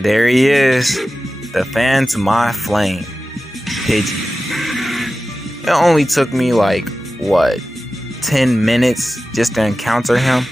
There he is. The fan's my flame. Pidgey. It only took me like, what, 10 minutes just to encounter him?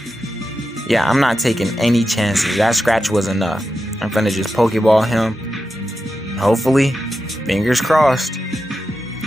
Yeah, I'm not taking any chances. That scratch was enough. I'm gonna just Pokeball him. Hopefully, fingers crossed.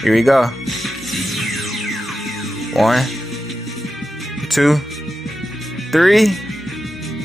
Here we go. One, two, three,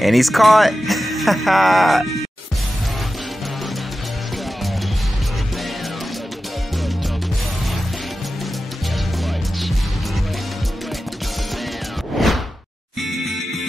and he's caught.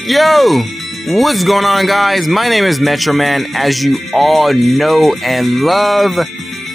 Yo, what's going on, guys? My name is Metro Man, as you all know and love.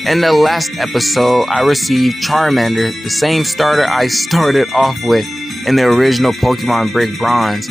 In the last episode, I received Charmander, the same starter I started off with in the original Pokemon Brick Bronze,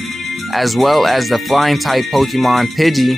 as well as the flying type Pokemon Pidgey,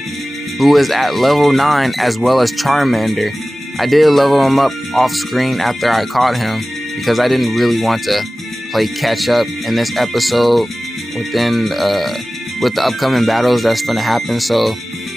who is at level 9, as well as Charmander. I did level him up off screen after I caught him because I didn't really want to play catch up in this episode within uh, with the upcoming battles that's gonna happen. So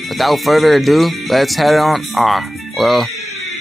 without further ado, let's head on. Ah, well,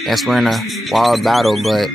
guess we're in a wild battle, but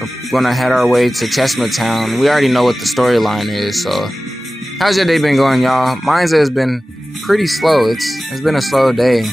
we're gonna head our way to Cheshma Town. We already know what the storyline is. So how's your day been going, y'all? Mine has been pretty slow. It's it's been a slow day.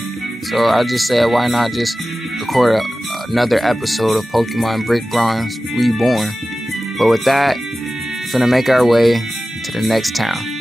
So I just said, why not just record a, another episode of Pokemon Brick Bronze Reborn? But with that, we're gonna make our way to the next town.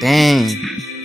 Dang,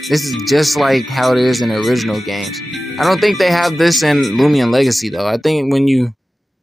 this is just like how it is in the original games. I don't think they have this in Loomian Legacy though. I think when you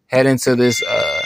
head into this, uh,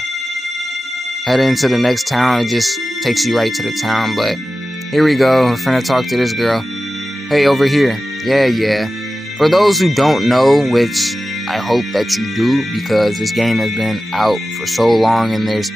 head into the next town, it just takes you right to the town. But here we go. We're gonna talk to this girl. Hey, over here. Yeah, yeah. For those who don't know, which I hope that you do, because this game has been out for so long and there's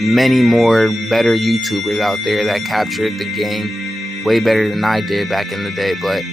many more better YouTubers out there that captured the game way better than I did back in the day. But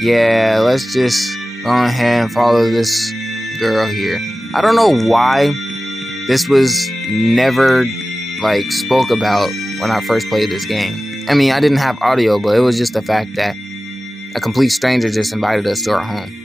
yeah, let's just go ahead and follow this girl here. I don't know why this was never like spoke about when I first played this game. I mean, I didn't have audio, but it was just the fact that a complete stranger just invited us to our home.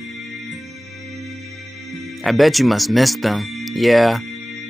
I bet you must miss them. Yeah,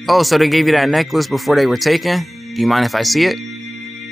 Oh, so they gave you that necklace before they were taken? Do you mind if I see it?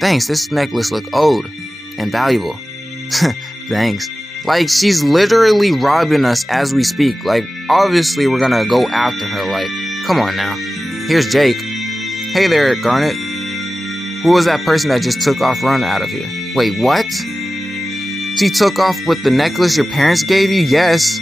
Thanks, this necklace look old and valuable. Thanks. Like she's literally robbing us as we speak. Like obviously we're gonna go after her. Like, come on now. Here's Jake. Hey there, Garnet. Who was that person that just took off running out of here? Wait, what? She took off with the necklace your parents gave you? Yes.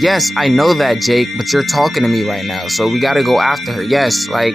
Yes, I know that, Jake, but you're talking to me right now, so we gotta go after her. Yes, like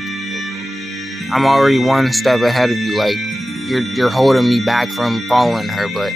I'm already one step ahead of you. Like you're you're holding me back from following her, but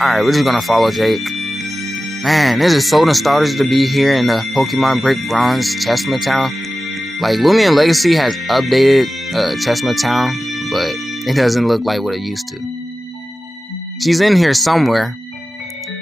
all right, we're just gonna follow Jake. Man, this is so nostalgic to be here in the Pokemon Brick Bronze Cheshma Town. Like Loomian Legacy has updated uh, Cheshma Town, but it doesn't look like what it used to. She's in here somewhere.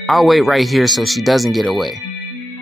I'll wait right here so she doesn't get away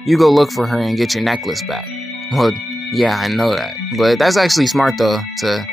you go look for her and get your necklace back. Well, yeah, I know that. But that's actually smart though to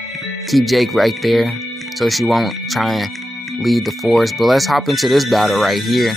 keep Jake right there so she won't try and lead the force. But let's hop into this battle right here.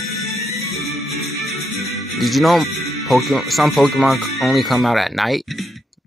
Did you know Pokemon some Pokemon only come out at night?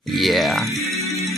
Yeah.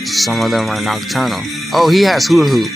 Some of them are nocturnal. Oh, he has Hoothoot.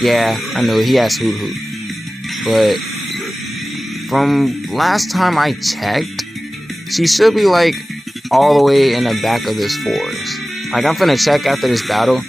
Yeah, I know he has Hoothoot. But from last time I checked, she should be like all the way in the back of this forest. Like I'm finna check after this battle.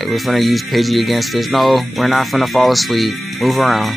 Like we're gonna use Pidgey against this. No, we're not gonna fall asleep. Move around.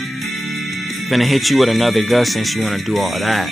Gonna hit you with another gust since you wanna do all that.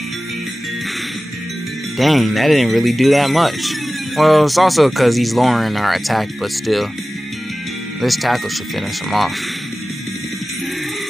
Dang, that didn't really do that much. Well, it's also because he's lowering our attack, but still. This tackle should finish him off.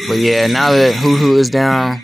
But yeah, now that Hoothoot is down,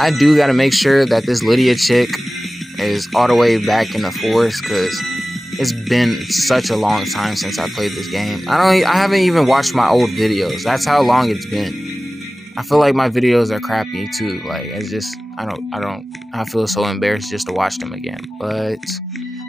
I do gotta make sure that this Lydia chick is all the way back in the forest because it's been such a long time since I played this game. I don't. I haven't even watched my old videos. That's how long it's been. I feel like my videos are crappy too. Like it's just I don't I don't I feel so embarrassed just to watch them again. But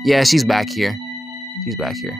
yeah, she's back here. She's back here.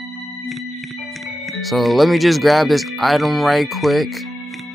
So let me just grab this item right quick,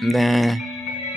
and then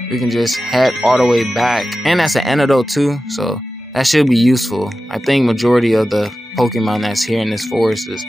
we can just head all the way back. And that's an antidote too, so that should be useful. I think majority of the Pokemon that's here in this forest is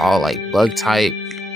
all like bug type,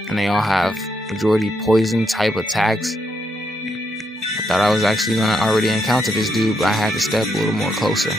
and they all have majority poison type attacks. I thought I was actually gonna already encounter this dude, but I had to step a little more closer.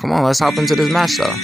Come on, let's hop into this match though.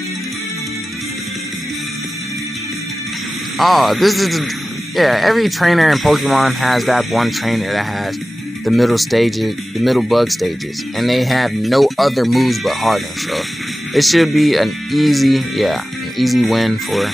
Oh, this is yeah. Every trainer in Pokemon has that one trainer that has the middle stages, the middle bug stages, and they have no other moves but Harden. So it should be an easy, yeah, an easy win for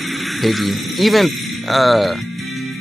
Pidgey. Even uh,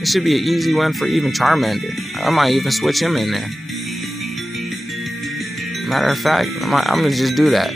it should be an easy win for even Charmander. I might even switch him in there. Matter of fact, I might, I'm gonna just do that.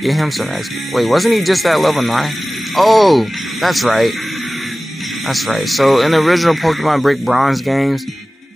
Get him some XP. Wait, wasn't he just at level 9? Oh, that's right. That's right. So in the original Pokemon Brick Bronze games,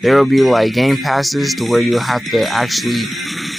there will be like game passes to where you have to actually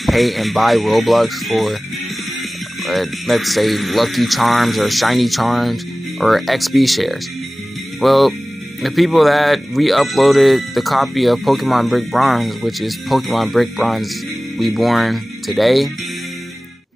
pay and buy Roblox for, uh, let's say, Lucky Charms or Shiny Charms or XP shares. Well, the people that re-uploaded the copy of Pokemon Brick Bronze, which is Pokemon Brick Bronze Reborn today,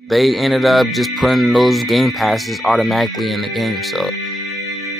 they ended up just putting those game passes automatically in the game. So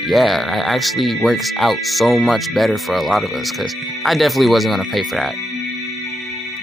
yeah, it actually works out so much better for a lot of us because I definitely wasn't gonna pay for that.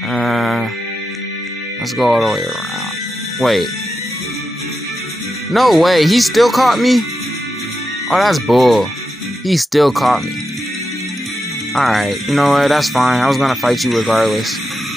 Uh, let's go all the way around. Wait, no way, he still caught me. Oh, that's bull. He still caught me. Alright, you know what? That's fine. I was gonna fight you regardless.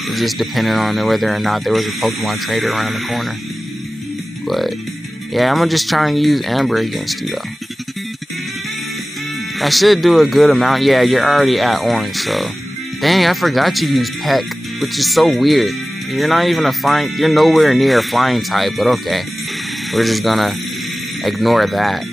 It just depended on whether or not there was a Pokemon trader around the corner. But, yeah, I'm gonna just try and use Ember against you, though. I should do a good amount. Yeah, you're already at orange, so. Dang, I forgot you use Peck, which is so weird. You're not even a flying, you're nowhere near a flying type, but okay. We're just gonna ignore that.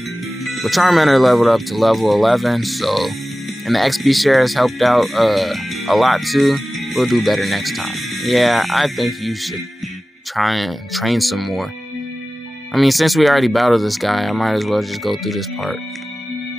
But Charmander leveled up to level 11, so and the XP share has helped out uh, a lot too. We'll do better next time. Yeah, I think you should try and train some more. I mean, since we already battled this guy, I might as well just go through this part.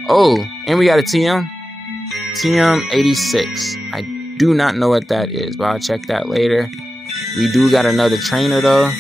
Oh, and we got a TM. TM 86. I do not know what that is, but I'll check that later. We do got another trainer though.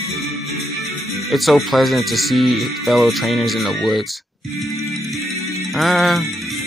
It's so pleasant to see fellow trainers in the woods. Uh,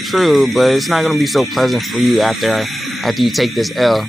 true, but it's not gonna be so pleasant for you after I, after you take this L.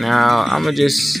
Now I'm gonna just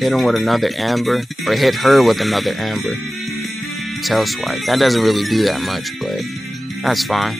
hit him with another ember, or hit her with another ember. Tail swipe. That doesn't really do that much, but that's fine.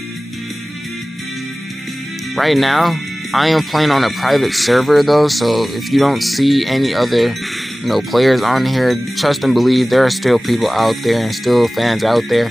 Right now, I am playing on a private server though, so if you don't see any other you know, players on here, trust and believe there are still people out there and still fans out there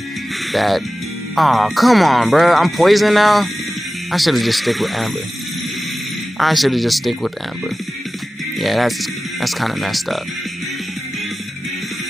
that, oh, come on, bro, I'm poisoned now. I should have just stick with Ember. I should have just stick with Ember. Yeah, that's that's kind of messed up.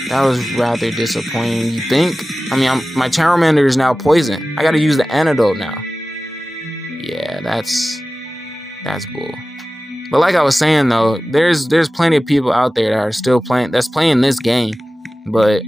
That was rather disappointing. You think? I mean, I'm, my Charmander is now poisoned. I got to use the antidote now. Yeah, that's that's bull. But like I was saying though, there's there's plenty of people out there that are still playing that's playing this game. But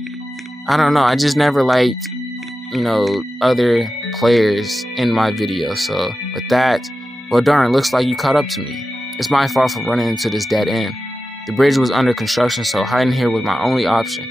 I don't know, I just never liked, you know, other players in my video. So with that, well darn, looks like you caught up to me. It's my fault for running into this dead end. The bridge was under construction, so hiding here was my only option.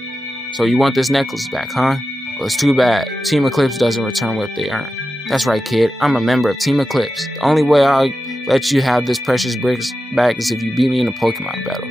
So you want this necklace back, huh? Well, it's too bad. Team Eclipse doesn't return what they earn. That's right, kid. I'm a member of Team Eclipse. The only way I'll let you have this precious brick back is if you beat me in a Pokemon battle.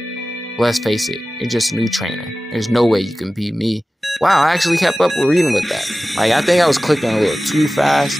Let's face it, you're just a new trainer. There's no way you can beat me. Wow, I actually kept up with reading with that. Like, I think I was clicking a little too fast,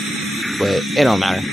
but it don't matter.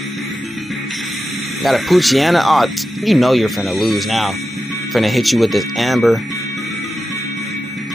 Got a Poochyena? Oh, you know you're finna lose now. Finna hit you with this Ember.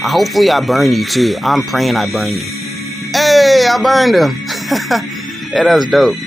Hopefully I burn you too. I'm praying I burn you. Hey, I burned him. yeah, that's dope.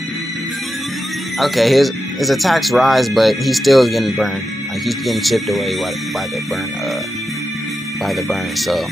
Okay, his his attacks rise, but he's still getting burned. Like he's getting chipped away by, by the burn. Uh, by the burn. So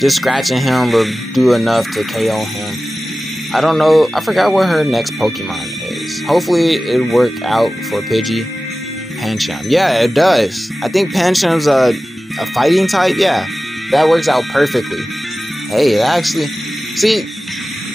just scratching him will do enough to KO him. I don't know. I forgot what her next Pokemon is. Hopefully it work out for Pidgey. Pancham. Yeah, it does. I think Pancham's a a fighting type. Yeah, that works out perfectly. Hey, actually, see,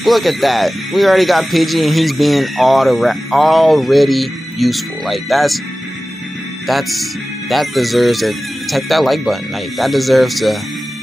look at that. We already got Pidgey and he's being all already useful. Like that's that's that deserves a check that like button. Like that deserves a,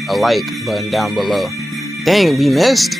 a like button down below. Dang, we missed.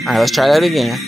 Alright, let's try that again.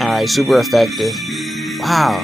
Alright, super effective. Wow.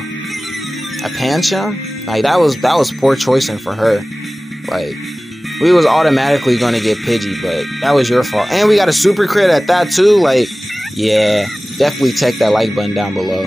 A Pancham? Like that was that was poor choicing for her. Like we was automatically gonna get Pidgey, but that was your fault. And we got a super crit at that too. Like, yeah, definitely check that like button down below.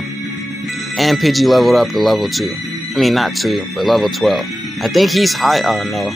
And Pidgey leveled up to level two. I mean, not two, but level 12. I think he's high. Oh no,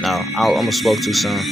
no, I almost spoke too soon.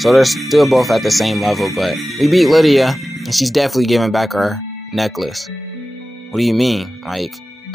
So they're still both at the same level, but we beat Lydia, and she's definitely giving back our necklace. What do you mean? Like,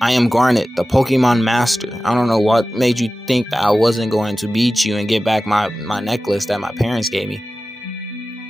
I am Garnet, the Pokemon Master. I don't know what made you think that I wasn't going to beat you and get back my, my necklace that my parents gave me.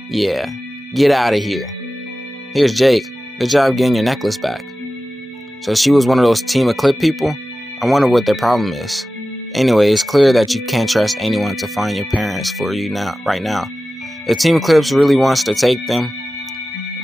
Yeah, get out of here. Here's Jake. Good job getting your necklace back. So she was one of those Team Eclipse people? I wonder what their problem is. Anyway, it's clear that you can't trust anyone to find your parents for you now, right now. If Team Eclipse really wants to take them,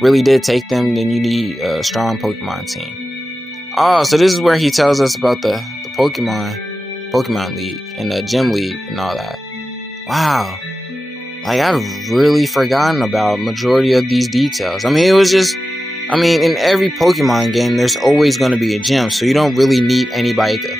really did take them, then you need a strong Pokemon team. Oh, so this is where he tells us about the, the Pokemon Pokemon League and the Gym League and all that. Wow. Like I've really forgotten about majority of these details. I mean, it was just I mean, in every Pokemon game there's always going to be a gym, so you don't really need anybody to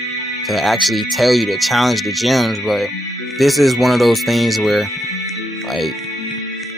to actually tell you to challenge the gyms, but this is one of those things where like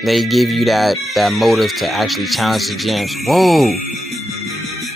they give you that that motive to actually challenge the gyms. Whoa.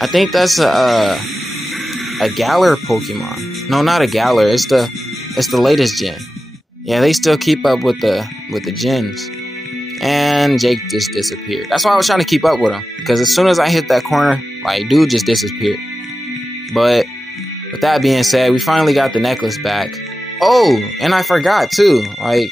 I think that's a uh, a Galar Pokemon. No, not a Galar. It's the it's the latest gen. Yeah, they still keep up with the with the gens. And Jake just disappeared. That's why I was trying to keep up with him because as soon as I hit that corner, like dude just disappeared. But with that being said, we finally got the necklace back. Oh, and I forgot too. Like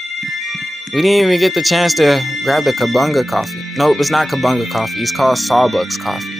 we didn't even get the chance to grab the Kabunga coffee. Nope, it's not Kabunga coffee. It's called Sawsbuck coffee.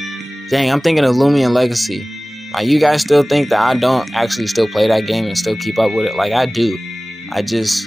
Dang, I'm thinking of Loomian Legacy. Like, you guys still think that I don't actually still play that game and still keep up with it? Like, I do. I just,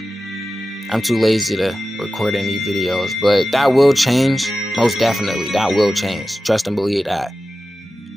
I'm too lazy to record any videos. But that will change. Most definitely. That will change. Trust and believe that.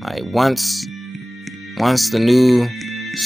Like, once, once the new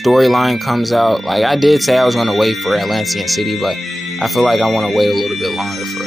storyline comes out, like, I did say I was going to wait for Atlanthian City, but I feel like I want to wait a little bit longer for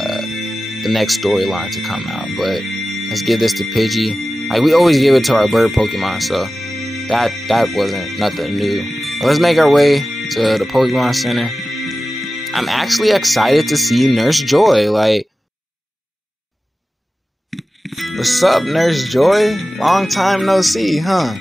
uh, the next storyline to come out. But Let's give this to Pidgey. Like we always give it to our bird Pokemon, so that that wasn't nothing new. But let's make our way to the Pokemon Center. I'm actually excited to see Nurse Joy. Like, what's up, Nurse Joy? Long time no see, huh?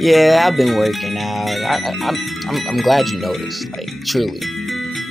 Yeah, I've been working out. I, am I'm, I'm, I'm glad you noticed, like, truly.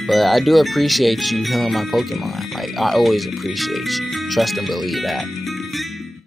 But I do appreciate you healing my Pokemon. Like, I always appreciate you. Trust and believe that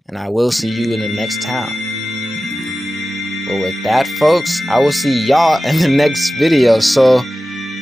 and I will see you in the next town. But with that, folks, I will see y'all in the next video. So,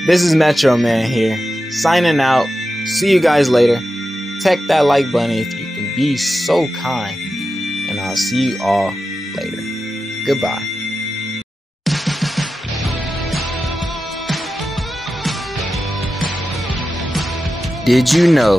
this is Metro Man here, signing out. See you guys later. Tech that like button if you can be so kind. And I'll see you all later. Goodbye. Did you know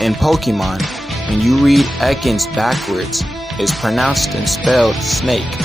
in Pokemon when you read Ekans backwards, it's pronounced and spelled snake.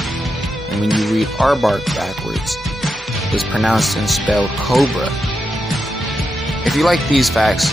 And when you read Arbok backwards, it's pronounced and spelled cobra. If you like these facts,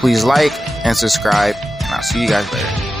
please like and subscribe, and I'll see you guys later.